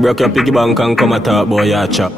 Broke your piggy bank and come a talk boy ya chop.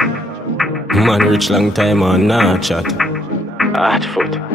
Man rich long time and nah chat. Haat Foot.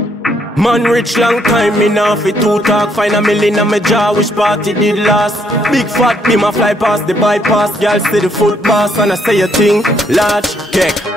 Man rich long time, me now fi two talk Find a million on my jaw, which party did last Big fat be my fly past the bypass Girl see the foot boss and I say a thing Large cake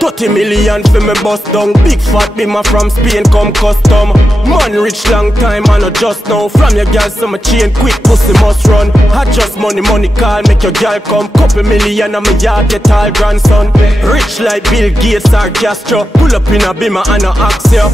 30 million for me bust down. Big fat my from Spain come custom. Man rich long time I not just now From your girl so my chain quick pussy must run. I just money money call make your girl come. Couple million on me yard get all grandson. Rich like Bill Gates or Castro. Pull up in a beamer and a axe ya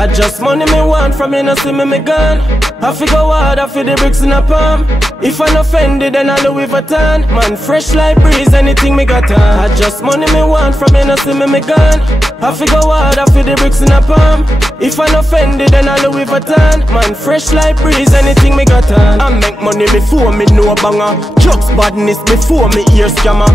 I just money me want from you no see me me gone. I figure hard I feel the bricks in a palm. If I'm offended then I Louis Vuitton Man fresh like breeze anything me got on. I just money me want from you no see me me gone. I figure hard I feel the bricks in a palm. If I'm offended then I Louis Vuitton Man fresh like breeze anything me got on. I make money before me know banger. Drugs badness before me ear scammer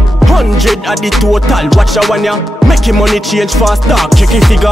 Hundred at the total watch a one ya Making money change fast dark check it figure.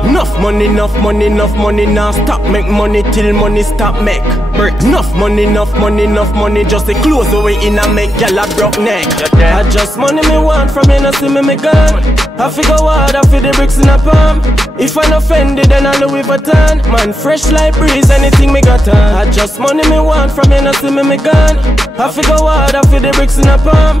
Enough money, enough money, enough money now Stop make money till money stop make. Bricks. Enough money, enough money, enough money Just the clothes away in and make gyal a broke neck. I just money me want from you, no see me me gone I figure hard, I feel the bricks in a palm If I'm offended then I Louis Vuitton Man fresh like breeze, anything me got on. I just money me want from you, no see me me gone I figure hard, I feel the bricks in a palm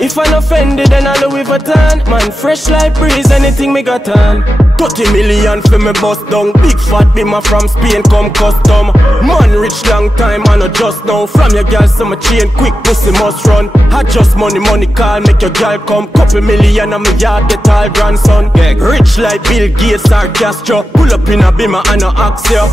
If I'm offended then I Louis Vuitton Man fresh like breeze, anything me got on 30 million for me bust down. Big fat be my from Spain come custom. Man rich long time I not just now From your girl so my chain quick pussy must run. I just money money call make your girl come. Couple million on me yard get all grandson. Rich like Bill Gates or Castro. Pull up in a beamer and no axe ya.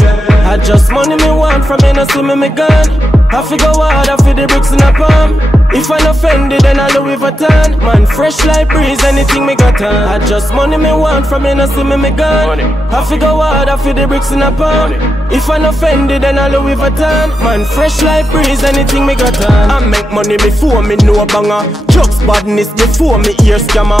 I just money me want from you no see me me gone. I figure hard I feel the bricks in a palm. If I'm offended then I Louis Vuitton Man fresh like breeze anything me got on. I just money me want from you no see me me gone. I figure hard I feel the bricks in a palm If I'm offended then I Louis Vuitton Man fresh like breeze anything me got on I make money before me know banger. Drugs badness before me ear scammer.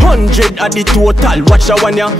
Hundred at the total watch a one ya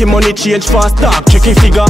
Making money change fast check it figure.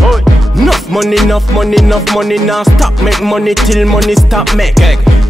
Enough money, enough money, enough money now. Stop make money till money stop make.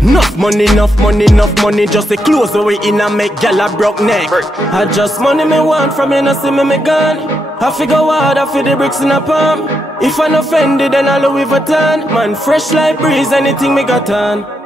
Enough money, enough money, enough money. Just the clothes away in and make gyal a broke neck. I just money me want from you no see me me gone. I figure hard I feel the bricks in a palm. If I'm offended then I Louis Vuitton Man fresh like breeze anything me got on